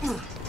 Hey,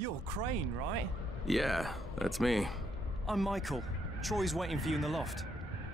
you're Crane, right? Yeah, that's me. I'm Michael. Troy's waiting for you in the loft.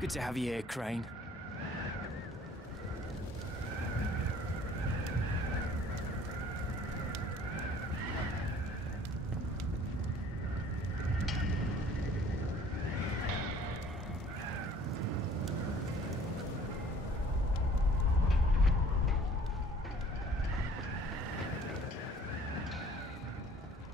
Good to have you here, Crane.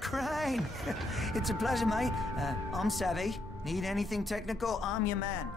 Crane! it's a pleasure, mate. Uh, I'm Savvy. Need anything technical? I'm your man.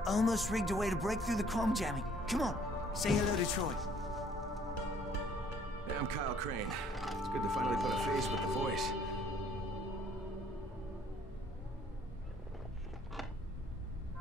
I've almost rigged a way to break through the chrome jamming. Come on, say hello to Troy. Yeah, I'm Kyle Crane. It's good to finally put a face with the voice.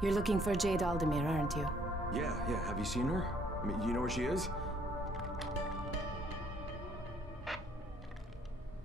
You're looking for Jade Aldemir, aren't you? Yeah, yeah. Have you seen her? I mean, you know where she is?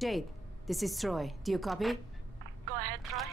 Jade, this is Troy. Do you copy? Go ahead, Troy.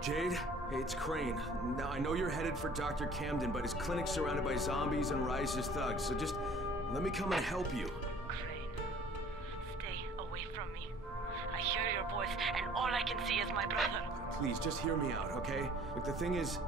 Jade? Hey, it's Crane. Now, I know you're headed for Dr. Camden, but his clinic's surrounded by zombies and Rais's thugs, so just let me come and help you. Crane, stay away from me. I hear your voice, and all I can see is my brother. Please, just hear me out, okay? Look, the thing is,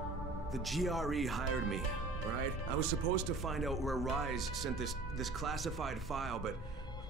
the GRE hired me, alright? I was supposed to find out where Rais sent this this classified file, but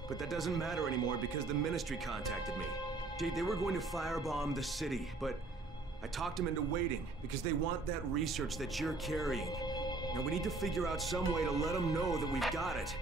but that doesn't matter anymore because the ministry contacted me. Jade, they were going to firebomb the city, but I talked them into waiting because they want that research that you're carrying. Now we need to figure out some way to let them know that we've got it.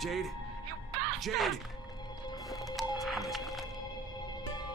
Jade? You bastard! Jade! Damn.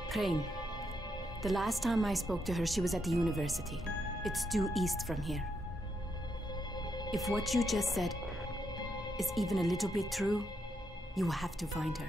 Crane. The last time I spoke to her, she was at the university. It's due east from here. If what you just said is even a little bit true, you will have to find her.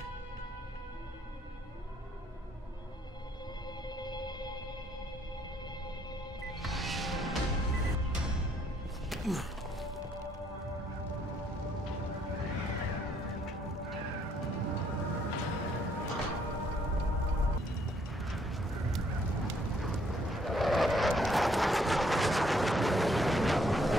Crane?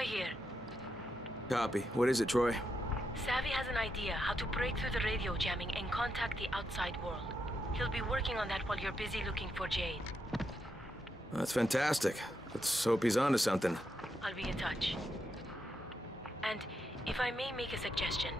Troy here. Copy. What is it, Troy? Savvy has an idea how to break through the radio jamming and contact the outside world. He'll be working on that while you're busy looking for Jade. That's fantastic. Let's hope he's onto something. I'll be in touch. And if I may make a suggestion,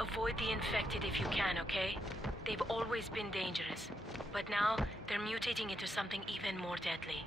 avoid the infected if you can, okay? They've always been dangerous, but now they're mutating into something even more deadly.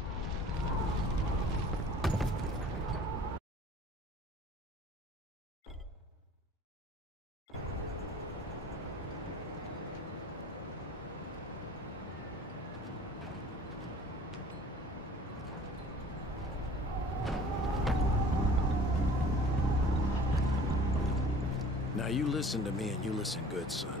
You listen to me and you listen good, son.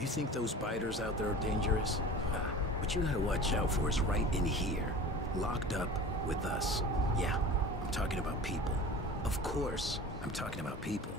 You think those biters out there are dangerous? Ha. What you gotta watch out for is right in here. Locked up with us. Yeah, I'm talking about people. Of course, I'm talking about people.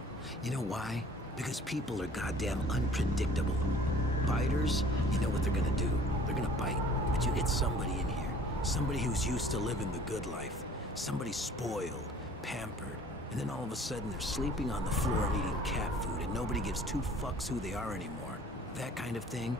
You know why? Because people are goddamn unpredictable. Biters, you know what they're gonna do. They're gonna bite. But you get somebody in here. Somebody who's used to living the good life. Somebody spoiled, pampered, and then all of a sudden they're sleeping on the floor and eating cat food and nobody gives two fucks who they are anymore. That kind of thing,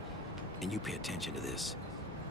and you pay attention to this,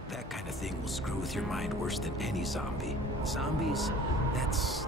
that kind of thing will screw with your mind worse than any zombie. Zombies, that's...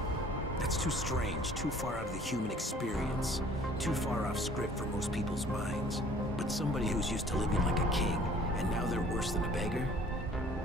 that's too strange, too far out of the human experience, too far off script for most people's minds. But somebody who's used to living like a king, and now they're worse than a beggar,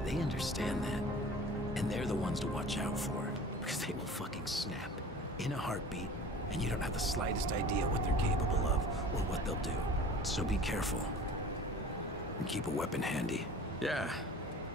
they understand that. And they're the ones to watch out for, because they will fucking snap in a heartbeat, and you don't have the slightest idea what they're capable of or what they'll do. So be careful. And keep a weapon handy. Yeah.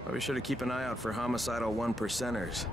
I'll be sure to keep an eye out for homicidal one percenters.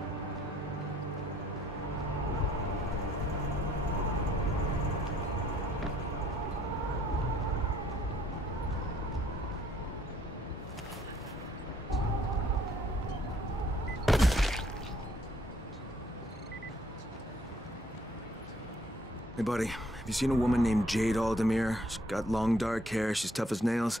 Hey, buddy. Have you seen a woman named Jade Aldemir? She's got long dark hair, she's tough as nails.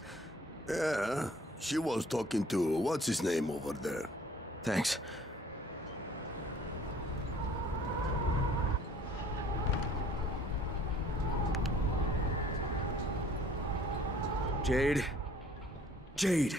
Yeah, she was talking to what's his name over there. Thanks. Jade? Jade,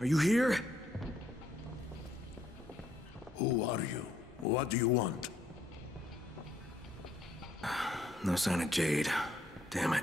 are you here? Who are you? What do you want? No sign of Jade. Damn it.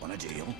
Want a deal?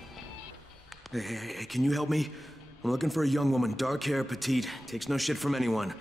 Hey, hey, hey, can you help me? I'm looking for a young woman, dark hair, petite, takes no shit from anyone.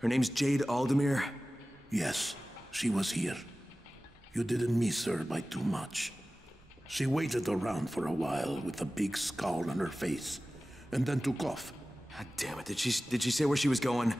Her name's Jade Aldemir. Yes, she was here. You didn't miss her by too much. She waited around for a while with a big scowl on her face, and then took off. God damn it, did she, did she say where she was going?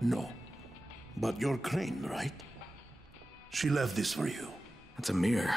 No. But you're Crane, right? She left this for you. That's a mirror.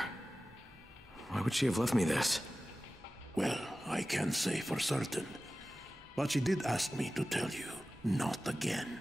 Why would she have left me this? Well, I can't say for certain. But she did ask me to tell you, not again.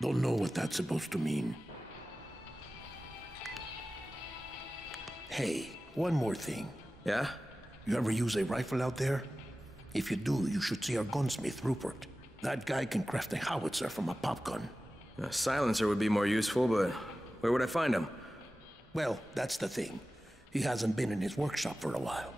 Don't know what that's supposed to mean. Hey, one more thing. Yeah? You ever use a rifle out there? If you do, you should see our gunsmith, Rupert. That guy can craft a howitzer from a popgun. A silencer would be more useful, but where would I find him? Well, that's the thing. He hasn't been in his workshop for a while.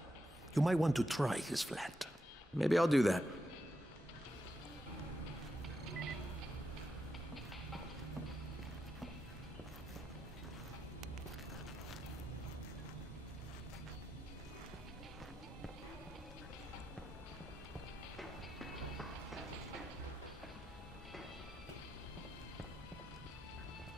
You might want to try his flat. Maybe I'll do that.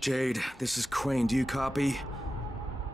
Jade, this is Crane. Do you copy?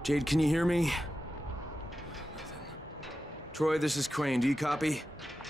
Jade, can you hear me? Troy, this is Crane. Do you copy?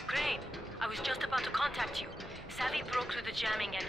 Crane, I was just about to contact you. Savvy broke through the jamming and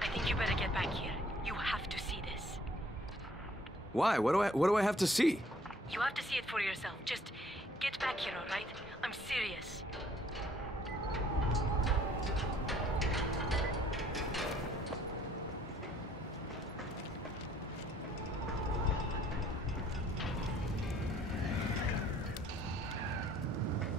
I think you better get back here. You have to see this. Why? What do I what do I have to see? You have to see it for yourself. Just get back here, all right?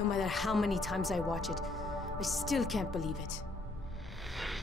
No matter how many times I watch it, I still can't believe it.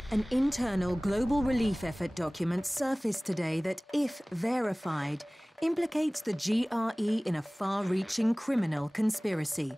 An internal global relief effort document surfaced today that, if verified, implicates the GRE in a far reaching criminal conspiracy.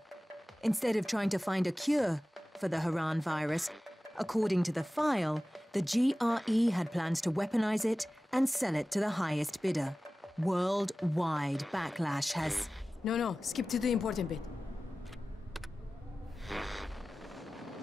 Instead of trying to find a cure for the Harran virus, according to the file, the GRE had plans to weaponize it and sell it to the highest bidder. Worldwide backlash has. No, no, skip to the important bit.